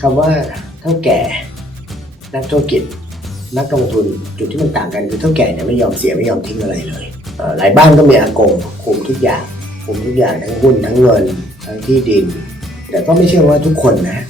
คำว่าเท่าแก่นักธุรกิจนักลงทุนจุดที่มันต่างกันคือเท่าแก่เนี่ยไม่ยอมเสียไม่ยอมทิ้งอะไรเลยเหลายบ้านก็มีอากงคุมทุกอย่างคุมทุกอย่างทั้งหุ้นทั้งเงินทั้งที่ดิน แต่ก็ไม่ใช่ว่าทุกคนนะ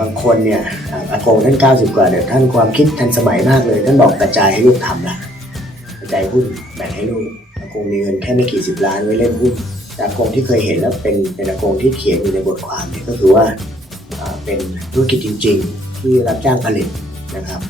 บางคนเนี่ยอากงท่าน 90 กว่าเนี่ยท่านความคิดทันสมัยมากเลยท่านบอกกระจายให้ลูกทำละกระจายหุ้นแบ่งให้ลูกอากงมีเงินแค่ไม่กี่สิบล้านไว้เล่นหุ้นอากงที่เคยเห็นแล้วเป็นเป็นอากงที่เขียนอยู่ในบทความเนี่ยก็คือว่า เป็นธุรกิจจริง ๆ ที่รับจ้างผลิตนะครับ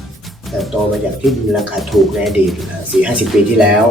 เติบโตมาจากที่ดินราคาถูกในอดีตสี่ห้าสิบปีที่แล้ว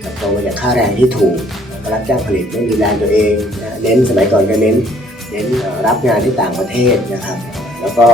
เติบโตมาจากค่าแรงที่ถูกก็รับจ้างผลิตไม่มีแรงตัวเองนะเน้นสมัยก่อนก็เน้นเน้นรับงานที่ต่างประเทศนะครับ แล้วก็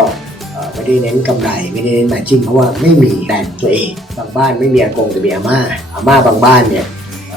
ไม่ได้เน้นกำไรไม่ได้เน้นมาจิ้นเพราะว่าไม่มีแรงตัวเองบางบ้านไม่มีอากงแต่มีอาม่าอาม่าบางบ้านเนี่ย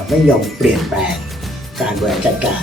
ไม่ยอมเปลี่ยนแปลงการบริหารจัดการ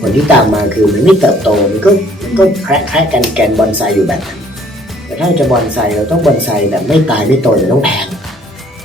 ผลที่ตามมาคือมันไม่เติบโตมันก็ ก็แคระแคระกันแกนบอนไซอยู่แบบนั้น แต่ถ้าเราจะบอนไซเราต้องบอนไซแบบไม่ตายไม่โตแต่ต้องแพง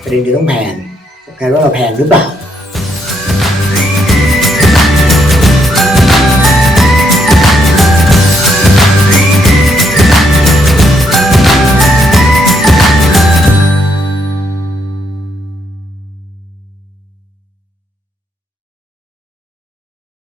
ประเด็นคือต้องแพงการว่าเราแพงหรือเปล่า